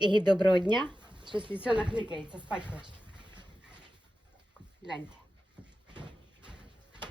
І доброго дня. Щось лісьонок никається, спать хоче. Гляньте.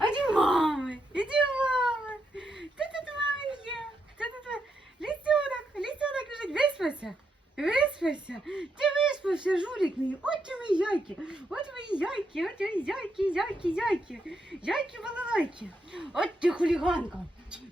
Іди мами, іди мами. Ти тут мамин є. Ти тут лісьонок, лісьонок лежить. Виспався? Виспався? Ти виспався, жулік мій. От мої яйки. От мої яйки, от мої яйки, яйки, яйки. Яйки балалайки. От ти хуліганка.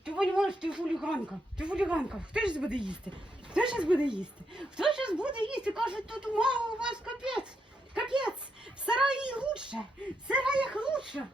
Ти розумієш, ти хуліганка. Ти хуліганка. Хто ж буде їсти? Хто зараз буде їсти? Хто зараз буде їсти? Кажуть, тут мало у вас капець. Капець. В сараї лучше. В сараях лучше.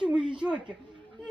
Ти мої зайки.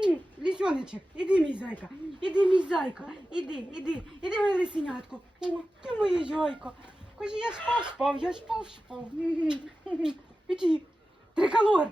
М, Лисеночек, іди, мій зайка. Іди, мій зайка. Іди, іди, іди, моє лисенятко. Ти моя зайка. Каже, я спав, спав, я спав, спав. Іди. Триколор.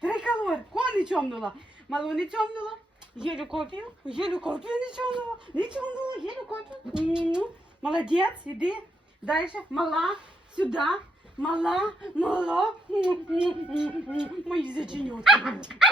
Триколор. Кого не чомнула? Малу не чомнула? Еле копию, еле копию не тянула, не тянула, еле копию. Ну, молодец, иди. Дальше, мала, сюда, мала, мала. Мої.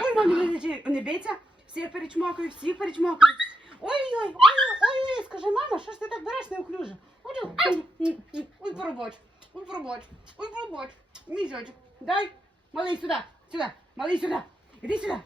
Ой, мамі, не зачинютки. Не бейся, всіх перечмакаю, всіх перечмакаю. Ой-ой, ой-ой, скажи, мама, що ж ти так береш неуклюже? Ой, пробач, ой, пробач, ой, пробач. Мій зайчик, дай, малий сюди, сюди, малий сюди. Іди сюди,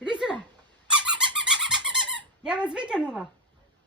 іди сюди. Я вас витягнула.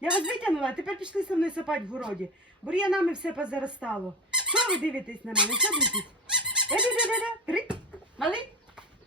Я вас витягнула, тепер пішли со мною сапати в городі. Бур'янами все позаростало. Що ви дивитесь на мене? Що дивитесь? Три. Малий.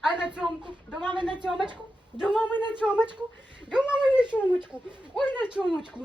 А на цьомку? До мами на цьомочку? До мами на цьомочку? До мами на цьомочку. Ой, на цьомочку.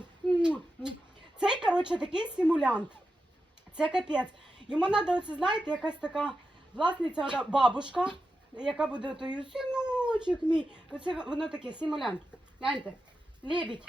Цей, коротше, такий симулянт. Це капець. Йому треба, оце, знаєте, якась така власниця, бабушка, яка буде отою синочок мій. Оце воно таке, симулянт. Гляньте. Лебідь.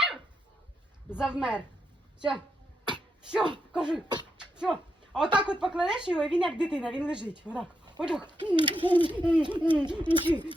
Завмер. Все. Все, кажи. Все. А отак от покладеш його, і він як дитина, він лежить. Отак. Отак.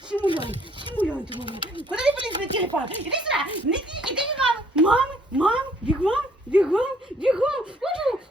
Симулянт. Симулянт у мене. Куди ти поліз на телефон? Іди сюди. Не іди, іди до мами. Мами, мам, бігом, бігом, бігом.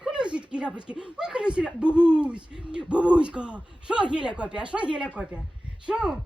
Ходу ляпочки. Ой, сіля. Бабусь, бабуська. Що геля копія? Що геля копія? Що?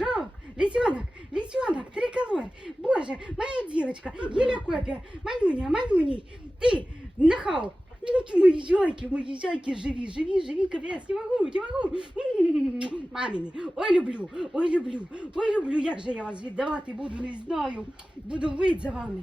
Що? Лисенок, лисенок, триколор. Боже, моя девочка, Геля копия. Манюня, Манюней, ты, нахал. Ну, ты мои зайки, мои зайки, живи, живи, живи, капец, не могу, не могу. М, Мамины, ой, люблю, ой, люблю, ой, люблю, як же я вас віддавати буду, не знаю. Буду вить за вами.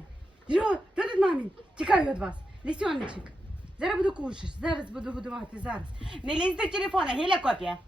Що, хто тут мамін? Тікаю від вас. Лисеночек, зараз буду кушати, зараз буду годувати, зараз. Не лізь до телефона, Геля копія.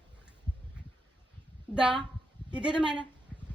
Да. Іди до мене.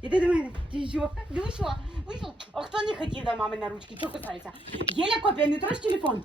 Іди до мене. Ти що? Ну що? Ви? А хто не хотів до мами на ручки? Чого кусається? Геля копія, не трось телефон.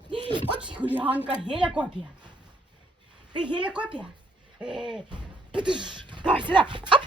От хуліганка, геля копія. Ти геля копія? Е. Давай сюди. Оп.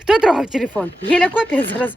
Хто трогав телефон? Геля копія зараз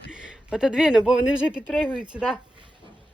отодвину, бо вони вже підпригують сюди.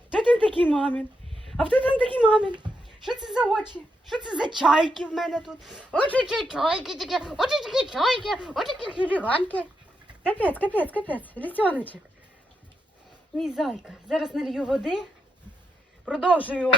Хто ти такий мамин? А хто там такий мамин? Що це за очі? Що це за чайки в мене тут? Ці чайки такі, очі такі чайки, очі такі хуліганки. Капець, капець, капець, лісьоночок. Мій зайка. Зараз налью води. Продовжую.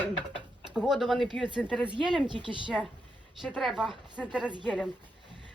Воду вони п'ють з тільки ще, ще треба з.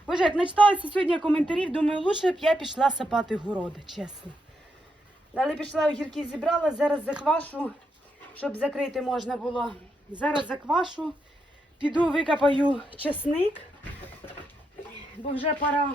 Боже, як начиталася сьогодні коментарів, думаю, лучше б я пішла сапати городи, чесно. Але пішла огірки зібрала, зараз заквашу, щоб закрити можна було. Зараз заквашу, піду викопаю чесник, бо вже пора.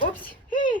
Опс,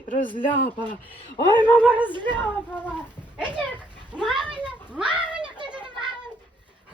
розляпала. Ой, мама розляпала. Едік, мамина, мамина, хто тут мамин?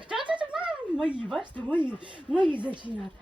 Хто тут мамин? Мої, бачите, мої, мої зачинята.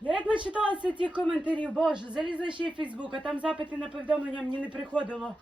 Я як начиталася цих коментарів, боже, залізла ще в Фейсбук, а там запити на повідомлення мені не приходило.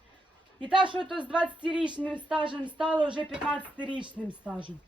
І та, що то з 20-річним стажем стало вже 15-річним стажем.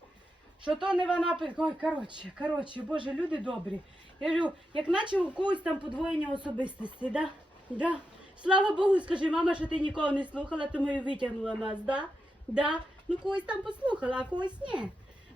Що то не вона пи- Ой, коротше, коротше, боже, люди добрі. Я кажу, як наче у когось там подвоєння особистості, да? Да. Слава Богу, скажи, мама, що ти нікого не слухала, тому і витягнула нас, да? Да. Ну когось там послухала, а когось ні.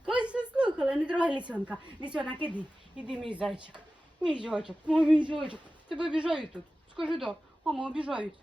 Когось послухала, не трогай лісенка. Лісенок, іди, іди, мій зайчик. Мій зайчик, ой, мій зайчик. Тебе обіжають тут. Скажи, да. Мама, обіжають.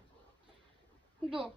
Да.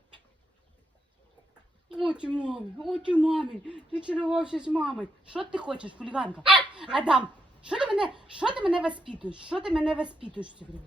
Ой, ти мамі, ой, ти мамі, ти чарувався з мамою. Що ти хочеш, хуліганка? Адам, що ти мене, що ти мене воспитуєш? Що ти мене воспитуєш все время?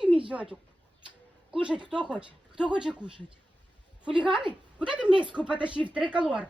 Чи мій зятюк? Кушать хто хоче? Хто хоче кушать? Хулігани? Куди ти миску потащив, триколор?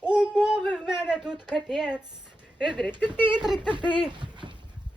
Умови в мене тут капець. Три-ти-ти.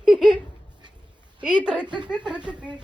І три-ти-ти, три-ти-ти.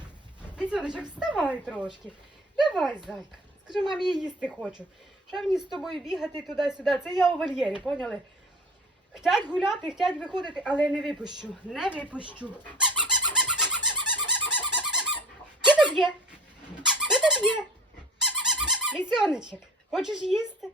Лісоночок, вставай трошки. Давай, зайка. Скажи, мамі, я їсти хочу. Що мені з тобою бігати туди-сюди? Це я у вольєрі, поняли? Хотять гуляти, хотять виходити, але я не випущу. Не випущу. Що тут є? Що тут є? Лісьоночок, хочеш їсти?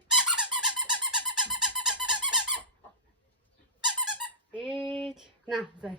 Іть. На, зай.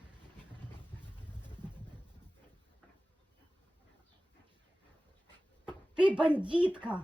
Ти бандитка.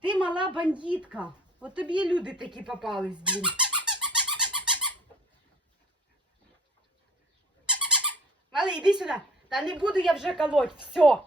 Ти мала бандитка. От тобі люди такі попались, блін. Малий, іди сюди. Та не буду я вже колоть. Все.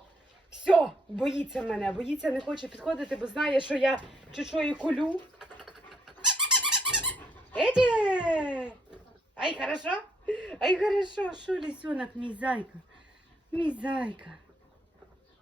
Все. Боїться мене. Боїться, не хоче підходити, бо знає, що я чужою колю. Эти! Ай, хорошо? Ай, хорошо. Що, лисенок, мій зайка? Мій зайка.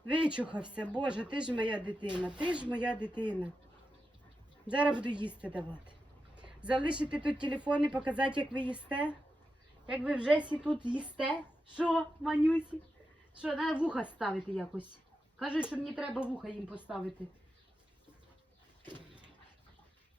Вичухався, Боже, ти ж моя дитина, ти ж моя дитина. Зараз буду їсти давати. Залишити тут телефон і показати, як ви їсте. Як ви вже всі тут їсте. Що, манюсі? Що, треба вуха ставити якось. Кажуть, що мені треба вуха їм поставити.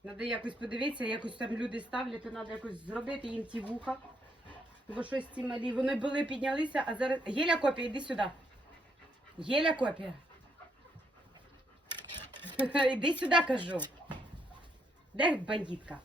Треба якось подивитися, якось там люди ставлять, то треба якось зробити їм ті вуха. Бо щось ці малі. Вони були, піднялися, а зараз. Єля копія, іди сюди. Єля копія. Іди сюди, кажу. Де бандитка?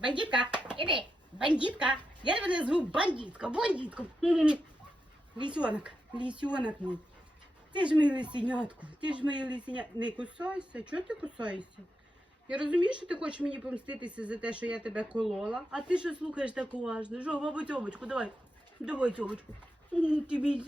Бандитка, іди, бандитка. Я тебе назву бандитка, бандитка. Лісенок, лісенок мій. Ти ж мій лисенятку, ти ж мій лисенятку. Не кусайся, чого ти кусаєшся? Я розумію, що ти хочеш мені помститися за те, що я тебе колола. А ти що слухаєш так уважно? Жо, бабу тьомочку, давай. Давай, тьомочку. Ти мій.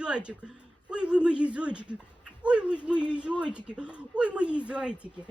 Ой, ви мої зайчики. Ой, ви ж мої зайчики. Ой, мої зайчики.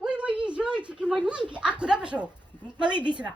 Ой, мої зайчики маленькі. А куди пішов? Малий, іди сюди.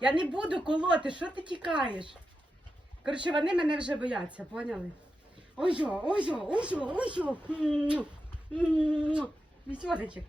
Я не буду колоти, що ти тікаєш? Коротше, вони мене вже бояться, поняли? Ой, що, ой, що, ой, що, ой, м, Вісьоричок.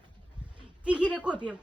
Ти гірякопія.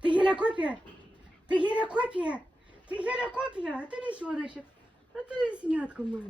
Ти гірякопія? Ти гірякопія? Ти гірякопія? А ти лісьоночок. А ти ліснятко в.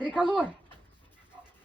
Триколор.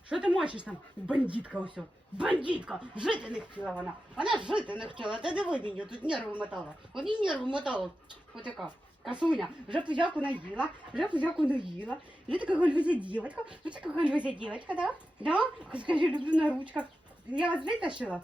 Що ти мочиш там? Бандитка усе. Бандитка! Жити не хотіла вона. Вона жити не хотіла. Та диви її, тут нерви мотала. Вони нерви мотала. Отака. Красуня, вже пузяку наїла, вже пузяку наїла. Вже така гальвузя дівочка, вже така гальвузя дівочка, да? Да? Скажи, люблю на ручках. Я вас витащила,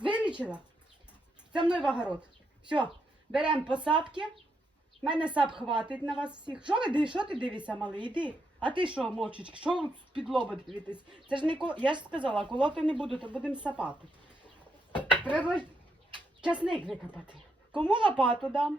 вилічила. Це мною в огород. Все, беремо по сапки. В мене сап хватить на вас всіх. Що ви? Що ти дивишся, малий? Іди. А ти що, мочечки? Що під лоба дивитесь? Це ж не ко... Я ж сказала, колоти не буду, то будемо сапати. Треба часник викопати. Кому лопату дам?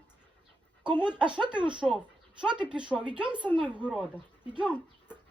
Кому. А що ти ушов? Що ти пішов? Ідем со мною в города. Ідем.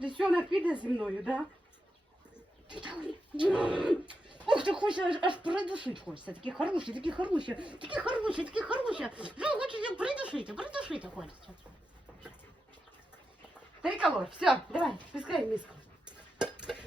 Лисенок піде зі мною, да? Ти Ух, ти хочеш аж, аж придушить хочеться. Такі хороші, такі хороші, такі хороші, такі хороші. Ну, хочеться придушити, придушити хочеться. Триколор, все, давай, пускай миску.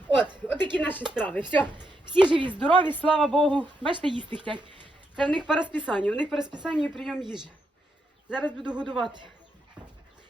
От, от такі наші страви. Все. Всі живі, здорові, слава Богу. Бачите, їсти хотять. Це в них по розписанню. У них по розписанню прийом їжі. Зараз буду годувати.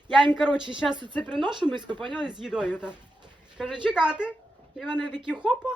Я їм, коротше, зараз оце приношу миску, поняли, з їдою. Так. Кажу, чекати. І вони такі хопа.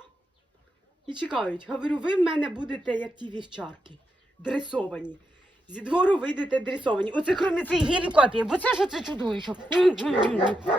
І чекають. Говорю, ви в мене будете як ті вівчарки, дресовані. Зі двору вийдете дресовані. Оце крім цієї гелікопії, бо це ж оце чудовище.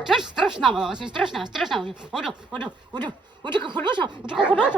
Це ж страшна вона, ось страшна, страшна. Оду, оду, оду. Ось такі хороші, ось такі хороші,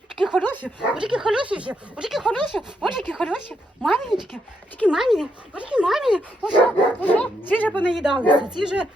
такі хороші, ось такі хороші ось такі хороші, ось такі хороші, мамінечки, такі маміні, ось такі маміні, ось, ось, ці вже понаїдалися, ці вже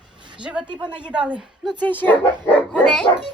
животи понаїдали. Ну це ще худенький,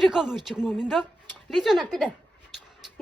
триколорчик мамін, да? Лісенок, піде.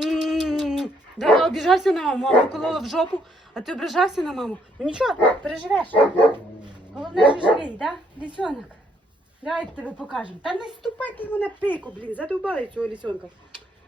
М, Да, обіжався на маму, маму колола в жопу, а ти ображався на маму. Ну нічого, переживеш. Головне, що живий, да? Лісенок. Давай тебе покажемо. Та не ступайте йому на пику, блін, задовбали цього лісенка.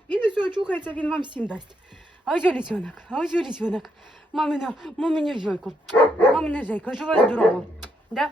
Він із цього чухається, він вам всім дасть. А ось лісенок, а ось лісенок. Мамина, маминя зойку. Маминя зойка, жива здорова. Да?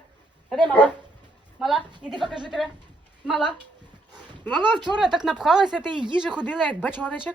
А де мала? Мала, іди покажу тебе. Мала. Мала вчора так напхалася тієї їжі, ходила як бачоночок.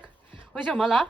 Ось о, мала.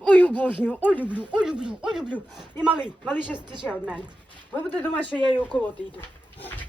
Ой, обожнюю, ой, люблю, ой, люблю, ой, люблю. І малий, малий ще тече від мене. Ви будете думати, що я його колоти йду.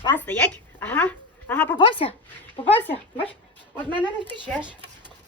А, стоять? Ага, ага, попався? Попався? Бач? От мене не втечеш.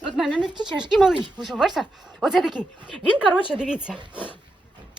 От мене не втечеш. І малий. Ви що? Оце такий. Він, коротше, дивіться.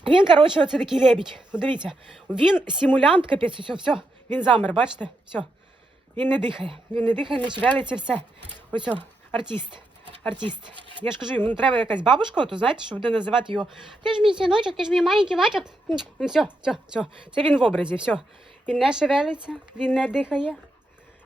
Він, коротше, оце такий лебідь. Дивіться. Він симулянт, капець, все, все. Він замер, бачите? Все. Він не дихає. Він не дихає, не шевелиться, все. Ось о, артист. Артист. Я ж кажу, йому треба якась бабушка, то знаєте, що буде називати його. Ти ж мій синочок, ти ж мій маленький мачок. Ну, все, все, все. Це він в образі, все. Він не шевелиться, він не дихає.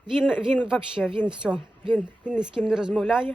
Він, він взагалі, він все. Він, він ні з ким не розмовляє.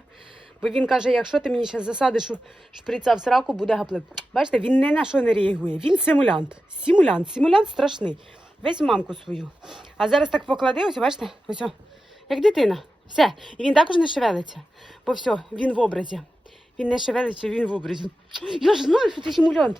Бо він каже, якщо ти мені зараз засадиш шприца в сраку, буде гаплик. Бачите, він ні на що не реагує. Він симулянт. Симулянт. Симулянт страшний. Весь мамку свою. А зараз так поклади, ось, бачите, ось, як дитина. Все. І він також не шевелиться. Бо все, він в образі. Він не шевелиться, він в образі. Я ж знаю, що це симулянт.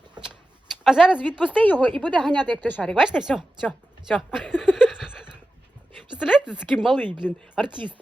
А зараз відпусти його і буде ганяти, як той шарик. Бачите, все, все, все. Представляєте, такий малий, блін, артист.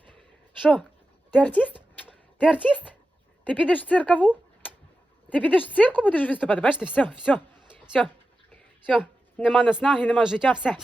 Що? Ти артист? Ти артист? Ти підеш в циркову? Ти підеш в цирку, будеш виступати? Бачите, все, все, все, все. Нема наснаги, нема життя, все.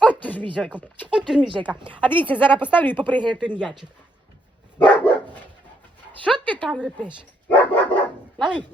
От ти ж мій зайка, от ти ж мій зайка. А дивіться, зараз поставлю і попригає той м'ячик. Що ти там репиш? Малий,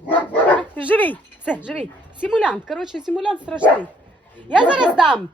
живий, все, живий. Симулянт, коротше, симулянт страшний. Я зараз дам.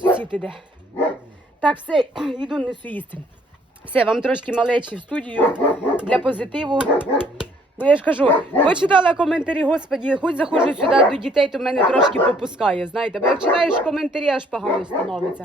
Сусід іде. Так, все, йду несу їсти. Все, вам трошки малечі в студію для позитиву. Бо я ж кажу, хоч читала коментарі, господі, хоч заходжу сюди до дітей, то мене трошки попускає. Знаєте, бо як читаєш коментарі, аж погано становиться.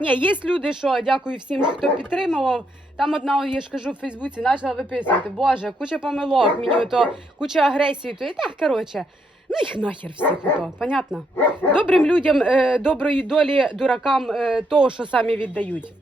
Ні, є люди, що дякую всім, хто підтримував. Там одна, я ж кажу, в Фейсбуці почала виписувати, боже, куча помилок, мені то куча агресії, то і так, коротше. Ну їх нахер всіх ото, понятно? Добрим людям е, доброї долі, дуракам е, того, що самі віддають.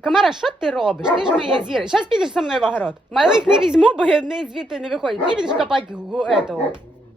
Камара, що ти робиш? Ти ж моя зіра. Зараз підеш зі мною в огород. Малих не візьму, бо вони звідти не виходять. Ти підеш копати етого,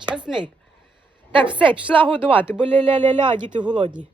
часник. Так, все, пішла годувати, бо ля-ля-ля-ля, діти голодні.